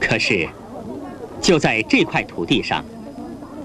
可是，就在这块土地上，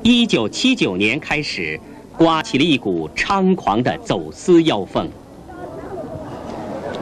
一九七九年开始，刮起了一股猖狂的走私妖风。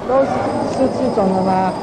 都是这种的吗？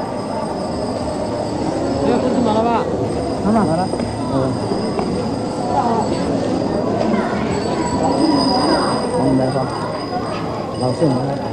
没有不是满了吧？满了，满了。嗯。我们来说，老师，你来打。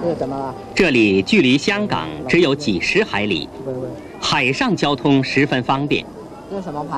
这怎么了？这里距离香港只有几十海里，海上交通十分方便。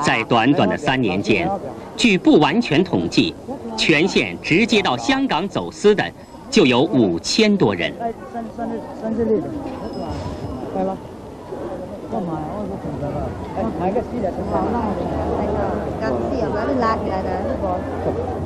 在短短的三年间，据不完全统计，全县直接到香港走私的就有五千多人。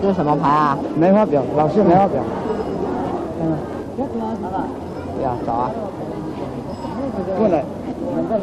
这是什么牌啊？梅花表，老式梅花表。呀，找啊。过来。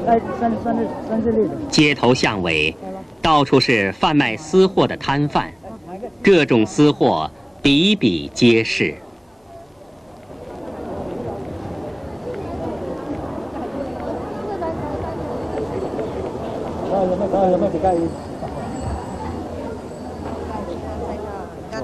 三三三这三这里的。街头巷尾，到处是贩卖私货的摊贩，各种私货比比皆是。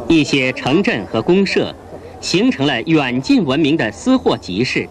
一些城镇和公社，形成了远近闻名的私货集市。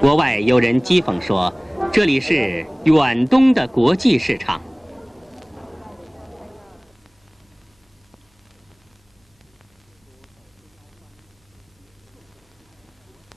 国外有人讥讽说，这里是远东的国际市场。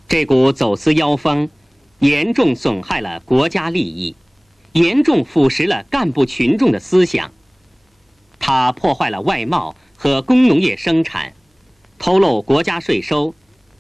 这股走私妖风，严重损害了国家利益。严重腐蚀了干部群众的思想，它破坏了外贸和工农业生产，偷漏国家税收，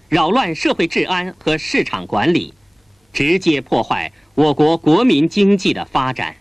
扰乱社会治安和市场管理，直接破坏我国国民经济的发展。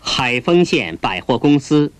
海丰县百货公司，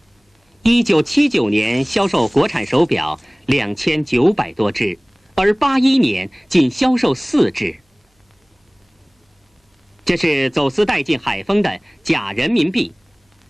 一九七九年销售国产手表。两千九百多只，而八一年仅销售四只。这是走私带进海丰的假人民币，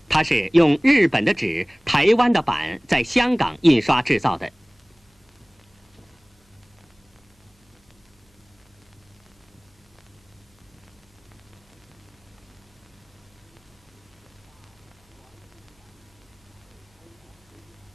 它是用日本的纸、台湾的版在香港印刷制造的。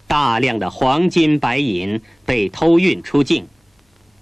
大量的黄金白银被偷运出境，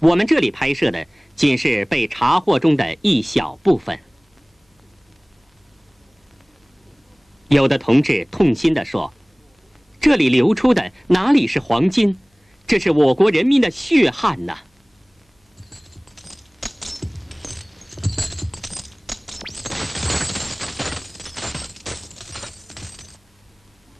我们这里拍摄的仅是被查获中的一小部分。有的同志痛心地说：“这里流出的哪里是黄金？这是我国人民的血汗呐！”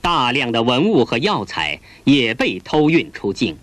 大量的文物和药材也被偷运出境。